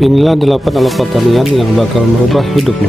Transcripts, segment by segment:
Inilah delapan alat pertanian yang bakal merubah hidupmu.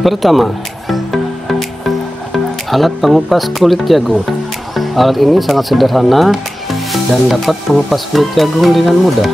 Pertama, alat pengupas kulit jagung. Alat ini sangat sederhana dan dapat mengupas kulit jagung dengan mudah.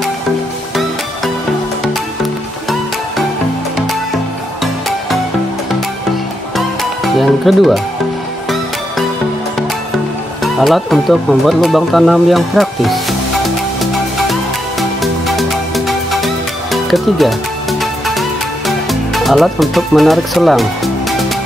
Yang kedua, alat untuk membuat lubang tanam yang praktis. Ketiga, alat untuk menarik selang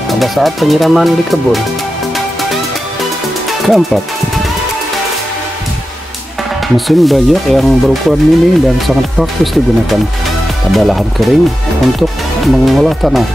pada saat penyiraman di kebun. Keempat, mesin bajak yang berukuran mini dan sangat praktis digunakan pada lahan kering untuk mengolah tanah.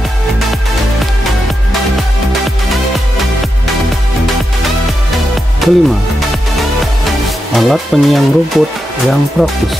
Kelima, alat penyiang rumput yang praktis.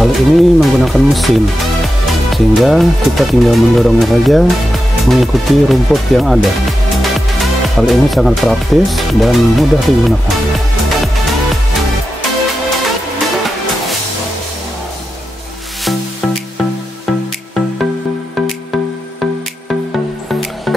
Hal ini menggunakan mesin sehingga kita tinggal mendorongnya saja mengikuti rumput yang ada hal ini sangat praktis dan mudah digunakan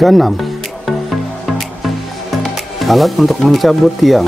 keenam. Alat untuk mencabut tiang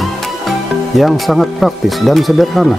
yang sangat praktis dan sederhana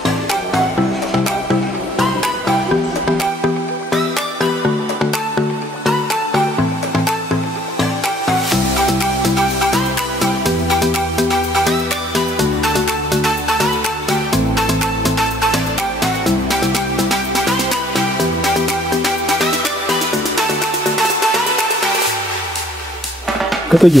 Ketujuh,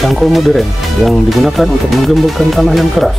cangkul modern yang digunakan untuk menggembulkan tanah yang keras.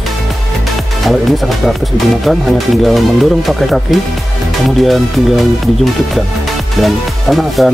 Alat ini sangat praktis digunakan, hanya tinggal mendorong pakai kaki, kemudian tinggal dijungkitkan, dan tanah akan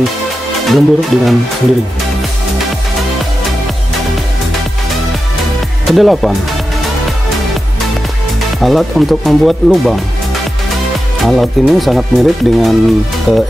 gembur dengan sendirinya. Kedelapan, alat untuk membuat lubang. Alat ini sangat mirip dengan uh,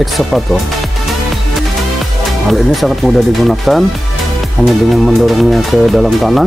Hal ini sangat mudah digunakan hanya dengan mendorongnya ke dalam tanah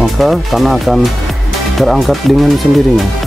maka tanah akan terangkat dengan sendirinya